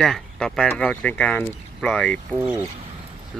จ้ะต่อไปเราจะเป็นการปล่อยปู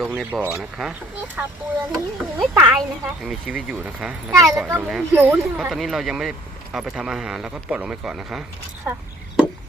ลงในบ่อนะคะนี่ค่ะปูตัวนี้ยังไม่ตายนะคะ ยังมีชีวิตอยู่นะคะเราใช่จะปแล้วล่อยก็ลงมีแล้วหนูนะเพราะตอคะนนี้เรายังไม่ได้เอาไปทำอาหารเราก็ปลดลงไปก่อนนะคะ ค่ะ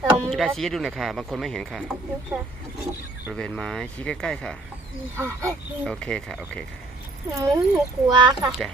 เอิ่มจะได้ชี้ให้ดูหน่อยค่ะบางคนไม่เห็นค่ะ นี่ค่ะบริเวณไม้ชี้ใกล้ๆค่ะ นี่ค่ะโอเคค่ะโอเคค่ะหนูหนูกลัวค่ะ จ้ะ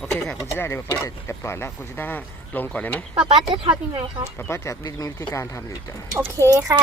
โอเคค่ะคุณซิด้าเดี๋ยวป้าจะจะปล่อยแล้วคุณซิด้า ลงก่อนได้ไหมป๊าป๊าจะทำยังไงคะป้าจะมีวิธีการทำอยู่จ้ะโอเคค่ะ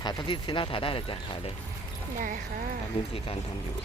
ถ่ายเท่าที่ซิด้าถ่ายได้เลยจ้ะถ่ายเลยได้ค่ะ มีวิธีการทำอยู่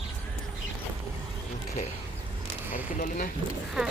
โอเคเอาไปขึ้นรถเลยนะค่ะ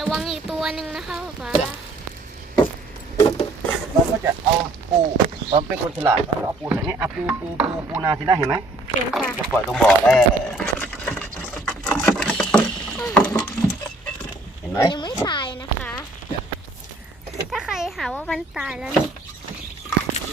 ระวังอีกตัวหนึ่งนะคะป๊าป๊าเราก็จะเอาปูเราเป็นคนฉลาดเราเอาปูใส่นี่อะปูปูปูปูนาซิด้าเห็นไหมเห็นค่ะจะปล่อยลงบ่อได้เห็นไหมมันยังไม่ตายนะคะ ถ้าใคร หาว่ามันตายแล้วนี่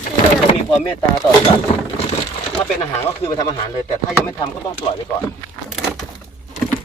คือเราจะมีความเมตตาต่อสัตว์ถ้าเป็นอาหารก็คือไปทำอาหารเลย แต่ถ้ายังไม่ทำก็ต้องปล่อยไปก่อน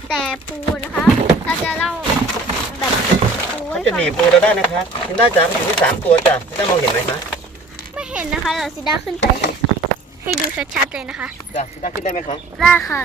แต่ปูนะคะเราจะเล่าแบบปูให้ถ้าจะฟัหงนีปูเราได้นะคะซิด้าจ๋ามันอยู่ที่สามตัวจ้ะซิด้ามองเห็นไหมคะไม่เห็นนะคะเดี๋ยวซิด้าขึ้นไป ให้ดูชัดๆเลยนะคะจ้ะซิด้าขึ้นได้ไหมคะได้ค่ะ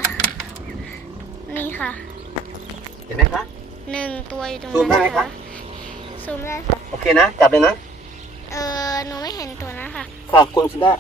นี่ค่ะ เห็นไหมคะ หนึ่งตัวอยู่ตรงซูมได้นั้นไหมนะคะซูมได้ค่ะโอเคนะ จับเลยนะ เออหนูไม่เห็นตัวนั้นค่ะ ค่ะคุณซิด้า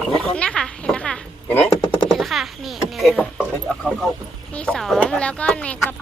เห็นไหมคะนี่ค่ะ เห็นแล้วค่ะ เห็นไหมเห็นแล้วค่ะ นี่หโอนึ่งเคค่ะเดี๋ยวเอาเขาเข้านี่สองแล้วก็ในกระ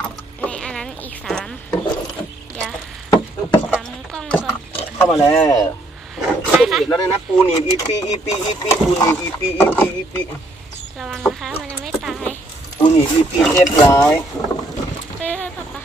ในอันนั้นอีกสามเดี๋ยวทำกล้องก่อนเข้ามาแล้วไปค่ะเห็นแล้วเลยนะปูหนีบอีปีอีปีอีปีปูหนีบอีปีอีปีอีปีระวังนะคะ มันยังไม่ตายปูหนีบอีปีเรียบร้อย เฮ้ยเฮ้ยป๊าป๊า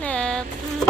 เดี๋ย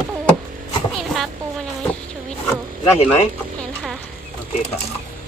วปูเห็นค่ะปูมันยังมีชีวิตอยู่ ได้เห็นไหม เห็นค่ะ โอเคค่ะ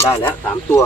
ได้แล้วสามตัว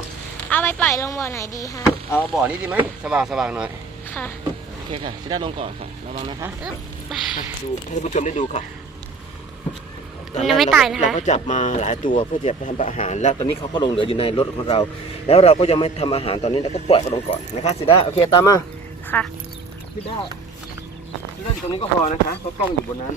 เอาไปปล่อยลงบ่อไหนดีคะ เอาบ่อนี้ดีไหมสว่างสว่างหน่อย ค่ะโอเคค่ะซิด้าลงก่อนค่ะ ระวังนะคะอึ๊บ ดูให้ท่านผู้ชมได้ดูค่ะมันยังไม่ตายนะคะ เราก็จับมาหลายตัวเพื่อจะไปทำอาหาร แล้วตอนนี้เขาก็ลงเหลืออยู่ในรถของเรา แล้วเราก็ยังไม่ทำอาหารตอนนี้เราก็ปล่อยเขาลงก่อนนะคะซิด้าโอเคตามมาค่ะ ซิด้าซิด้าอยู่ตรงนี้ก็พอนะคะเพราะกล้องอยู่บนนั้น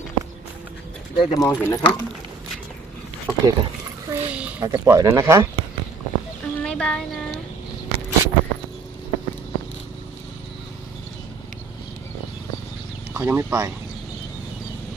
ได้จะมองเห็นนะคะโอเคค่ะเฮ้ยเราจะปล่อยแล้วนะคะไม่บายนะเขายังไม่ไป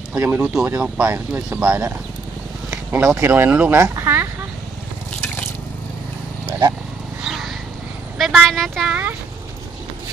เขายังไม่รู้ตัวว่าจะต้องไปเขาคิดว่าสบายแล้วงั้นเราก็เทลงเลยนะลูกนะฮะค่ะไปแล้วบายบายนะจ๊ะ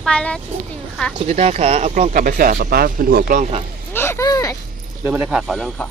ไปแล้วจริงๆค่ะคุณซิด้าค่ะเอากล้องกลับไปค่ะป๊าป้าเป็นห่วงกล้องค่ะ เดินมาเลยค่ะขอเรื่องค่ะ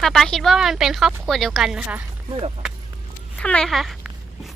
ป๊าป๊าคิดว่ามันเป็นครอบครัวเดียวกันไหมคะไม่หรอกค่ะทำไมคะ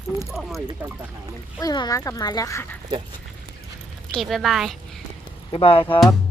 ก็ออกมาอยู่ด้วยกันแต่หามันอุ้ยมามากลับมาแล้วค่ะจ้ะเก็บบายบาย บ๊ายบายครับ